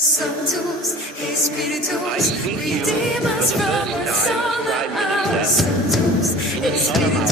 Sanctus, Espíritus, redeem us from our sorrows. Sanctus, Espíritus.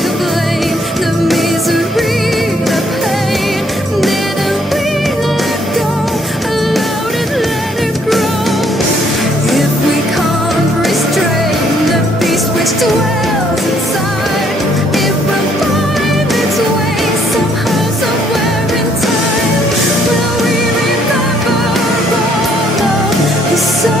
so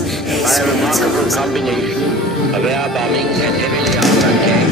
By a remarkable combination of air bombing and heavy artillery.